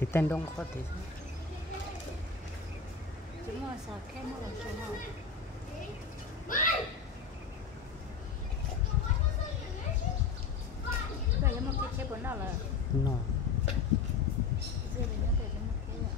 thì tên đông có thì Chúng mà sạc cái mà là nào. Bây giờ mà cái cái bốn nào là nó giờ mình nhớ về cái một cái ạ.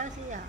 À?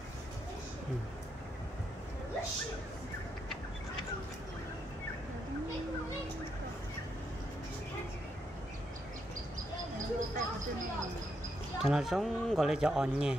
cho nó giống gọi là cho on nhẹ.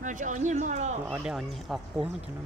Nó cho nhẹ mà lo. nó đây on nhẹ ở cuốn cho nó.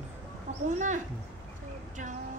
Họ cũng nè.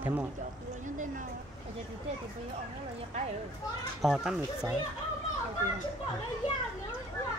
Thế mà- Cho nó như thế nào? Ở đây thì thế thì bây giờ ông nó là như cái ở. ở tắm được sợi Giờ nó ní ở cô anh nhé đó đó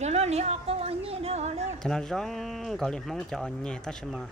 cho nó rong gọi là mong cho nhẹ ta sẽ mà.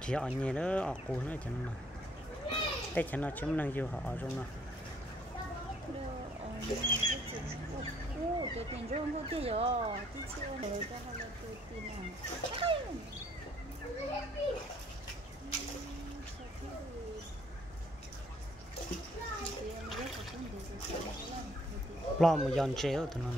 Chỉ on nhẹ đó ở cũ nữa cho nó thế cho nó chấm năng yêu họ rong rồi. Tí lo một giòn chéo tụi nó.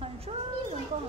Tiếng khăn đừng có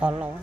con lâu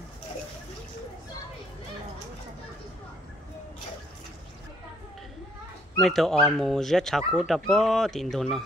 mấy tụi ở mù giết chả cú đập bó tiền đồn nó.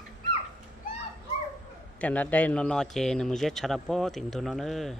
Cái nó đây nó nó chè nó mù giết chả đập bó tiền đồn nó nữa.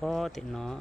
Bó tiền nó.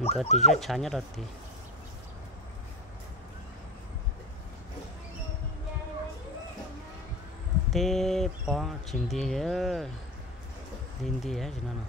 Mình có tí giết chả nhất là tí. Thế bó chỉnh đi á đi đi á cho nó nào.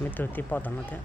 Mình tự tí bỏ tao nó thế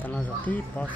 tao nó rồi tí bỏ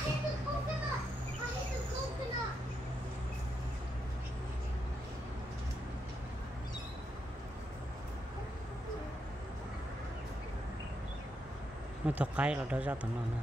nó thuộc cái là đó ra tao nó nè.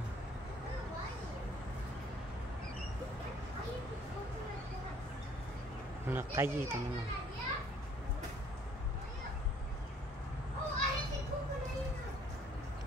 Là cái gì tao nó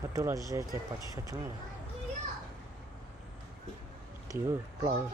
mà tôi là dễ chạy bỏ cho chúng là thiếu plau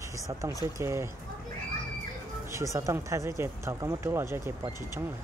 chỉ sáu tông sẽ chạy chỉ sáu tông thay sẽ chạy thầu có một chỗ là dễ chạy bỏ cho chúng là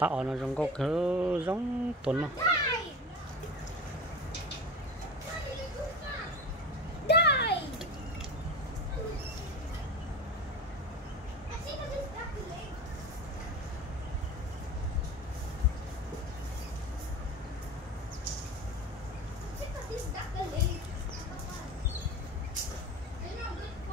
bà ở nó giống có cái giống tuần nó